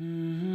Mm-hmm.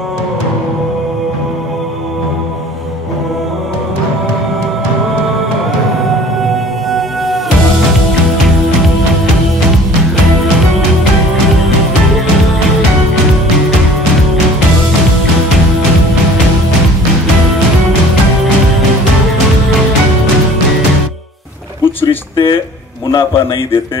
कुछ रिश्ते मुनाफा नहीं देते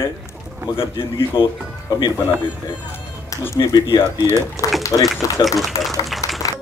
मगर जिंदगी को अमीर बना देते हैं उसमें बेटी आती है और एक सच्चा दोस्त आता है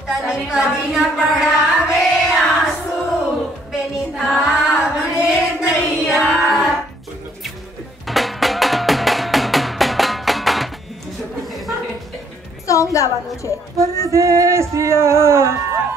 તને કદી ન પડાવે આંસુ બેની થાવને તૈયાર સોંગ ગાવાનું છે परदेसिया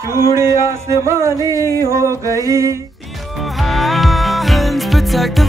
चूड़ी आसमानी हो गई hands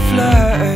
flirt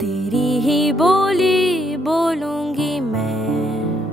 तेरी ही बोली बोलूँगी मैं।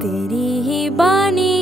तेरी ही बानी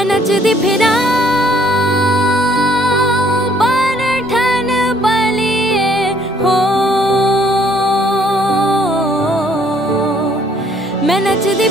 मैं भिरा फिरा पले हो। मचिभि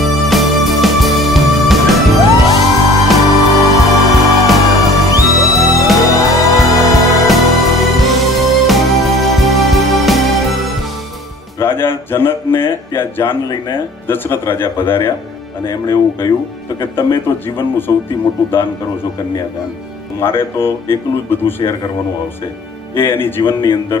જનકને ત્યાં જાન લઈને દશરથ રાજા પધાર્યા અને એમણે એવું કહ્યું, તો કે તમે તો જીવનનું સૌથી મોટું દાન કરો છો કન્યાદાન. મારે તો એકલું જ બધું શેર કરવાનું આવશે. એ એની જીવનની અંદર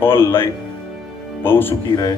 ઓલ લાઈફ બહુ સુખી રહે.